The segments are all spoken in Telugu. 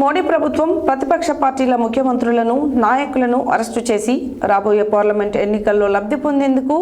మోడీ ప్రభుత్వం ప్రతిపక్ష పార్టీల ముఖ్యమంత్రులను నాయకులను అరెస్టు చేసి రాబోయే పార్లమెంట్ ఎన్నికల్లో లబ్ధి పొందేందుకు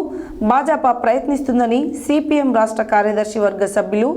భాజపా ప్రయత్నిస్తుందని సిపిఎం రాష్ట్ర కార్యదర్శి వర్గ సభ్యులు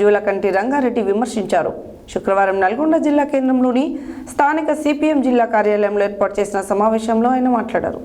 జూలకంటి రంగారెడ్డి విమర్శించారు. శుక్రవారం నల్గొండ జిల్లా కేంద్రంలోని స్థానిక సిపిఎం జిల్లా కార్యాలయంలో ఏర్పాటు చేసిన సమావేశంలో ఆయన మాట్లాడారు.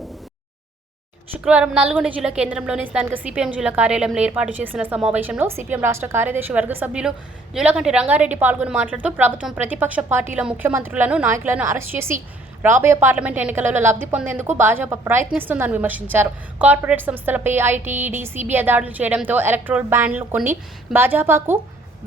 శుక్రవారం నల్గొండ జిల్లా కేంద్రంలోని స్థానిక సిపిఎం జిల్లా కార్యాలయంలో ఏర్పాటు చేసిన సమావేశంలో సిపిఎం రాష్ట్ర కార్యదర్శి వర్గ సభ్యులు జులకంటి రంగారెడ్డి పాల్గొని మాట్లాడుతూ ప్రభుత్వం ప్రతిపక్ష పార్టీల ముఖ్యమంత్రులను నాయకులను అరెస్ట్ చేసి రాబోయే పార్లమెంట్ ఎన్నికలలో లబ్ధి పొందేందుకు భాజపా ప్రయత్నిస్తుందని విమర్శించారు. కార్పొరేట్ సంస్థలపై ఐటీఈడీ సిబిఐ దాడులు చేయడంతో ఎలక్ట్రోల్ బ్యాండ్లు కొన్ని భాజపాకు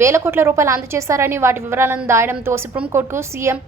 వేల కోట్ల రూపాయలు అందజేశారని వాటి వివరాలను దాయడంతో సుప్రీంకోర్టుకు సీఎం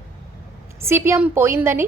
సిపిఎం పోయిందని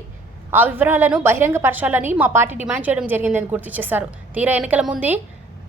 ఆ వివరాలను బహిరంగపరచాలని మా పార్టీ డిమాండ్ చేయడం జరిగిందని గుర్తు చేశారు. తీరా ఎన్నికల ముందే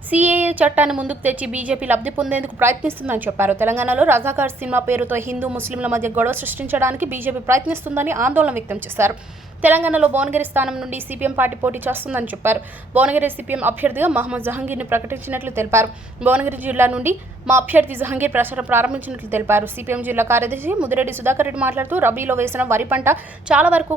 సిఏఏ చట్టాన్ని ముందుకు తెచ్చి బీజేపీ లబ్ధి పొందేందుకు ప్రయత్నిస్తుందని చెప్పారు. తెలంగాణలో రజాకార్ సినిమా పేరుతో హిందూ ముస్లింల మధ్య గొడవ సృష్టించడానికి బీజేపీ ప్రయత్నిస్తుందని ఆందోళన వ్యక్తం చేశారు. తెలంగాణలో భువనగిరి స్థానం నుండి సిపిఎం పార్టీ పోటీ చేస్తుందని చెప్పారు. భువనగిరి సిపిఎం అభ్యర్థిగా మహమ్మద్ జహంగీర్ని ప్రకటించినట్లు తెలిపారు. భువనగిరి జిల్లా నుండి మా అభ్యర్థి జహంగీర్ ప్రచారం ప్రారంభించినట్లు తెలిపారు. సిపిఎం జిల్లా కార్యదర్శి ముదిరెడ్డి సుధాకర్ రెడ్డి మాట్లాడుతూ రబీలో వేసిన వరి పంట చాలా వరకు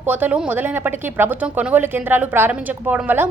కోతలు మొదలైనప్పటికీ ప్రభుత్వం కొనుగోలు కేంద్రాలు ప్రారంభించకపోవడం వల్ల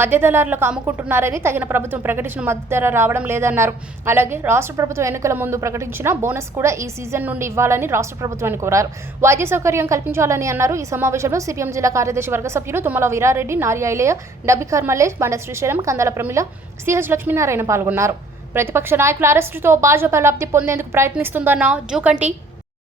మధ్య దళారులకు అమ్ముకుంటున్నారని తగిన ప్రభుత్వం ప్రకటించిన మద్దతు ధర రావడం లేదన్నారు. అలాగే రాష్ట్ర ప్రభుత్వం ఎన్నికల ముందు ప్రకటించిన బోనస్ కూడా ఈ సీజన్ నుండి ఇవ్వాలని రాష్ట్ర ప్రభుత్వాన్ని కోరారు. వైద్య సౌకర్యం కల్పించాలని అన్నారు. ఈ సమావేశంలో సిపిఎం జిల్లా కార్యదర్శి వర్గ సభ్యులు తుమ్మల వీరారెడ్డి నారి ఐలయ్య డబ్బికార్ మల్లేష్ బండ శ్రీశైలం కందల ప్రమిళ సిహెచ్ లక్ష్మీనారాయణ పాల్గొన్నారు. ప్రతిపక్ష నాయకుల అరెస్టుతో భాజపా లబ్ధి పొందేందుకు ప్రయత్నిస్తుందన్న జూకంటి